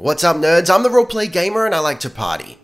What's up, nerds? I'm the Roleplay Gamer and I like to party.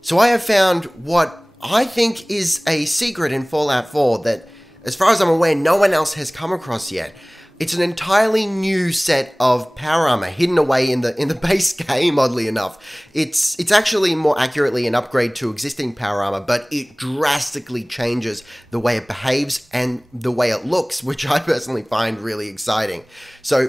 So I have found what I think is a secret in Fallout 4 that, as far as I'm aware, no one else has come across yet. It's an entirely new set of power armor hidden away in the in the base game. Oddly enough, it's it's actually more accurately an upgrade to existing power armor, but it drastically changes the way it behaves and the way it looks, which I personally find really exciting. So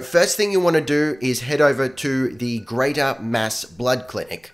first thing you want to do is head over to the Greater Mass Blood Clinic.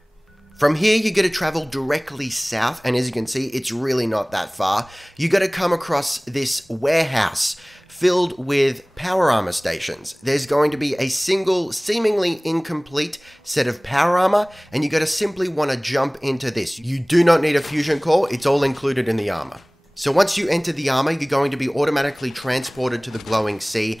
From here, you got to travel directly south, and as you can see, it's really not that far. You got to come across this warehouse filled with power armor stations. There's going to be a single, seemingly incomplete set of power armor, and you're going to simply want to jump into this. You do not need a fusion core, it's all included in the armor. So once you enter the armor, you're going to be automatically transported to the glowing sea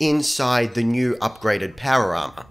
inside the new upgraded power armor.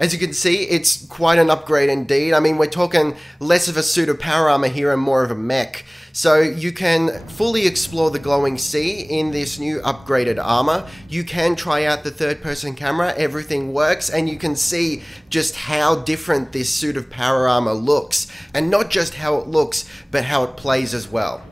As you can see, it's quite an upgrade indeed. I mean, we're talking less of a suit of power armor here and more of a mech. So you can fully explore the glowing sea in this new upgraded armor. You can try out the third person camera, everything works, and you can see just how different this suit of power armor looks. And not just how it looks, but how it plays as well.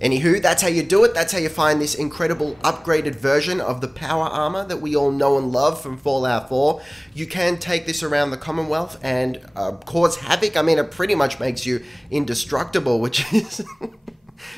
Anywho, that's how you do it. That's how you find this incredible upgraded version of the power armor that we all know and love from Fallout 4. You can take this around the Commonwealth and uh, cause havoc. I mean, it pretty much makes you indestructible, which is.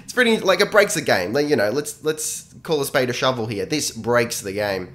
it's pretty like it breaks the game. You know, let's let's call a spade a shovel here. This breaks the game.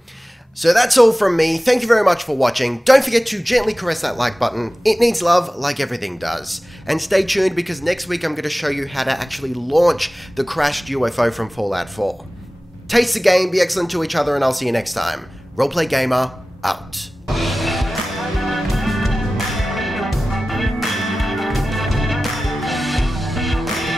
So that's all from me. Thank you very much for watching. Don't forget to gently caress that like button. It needs love like everything does. And stay tuned because next week I'm going to show you how to actually launch the crashed UFO from Fallout 4. Taste the game, be excellent to each other, and I'll see you next time. Roleplay Gamer, out.